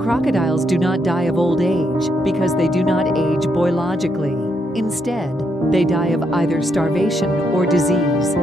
Crocodiles do not die of old age because they do not age biologically. Instead, they die of either starvation or disease.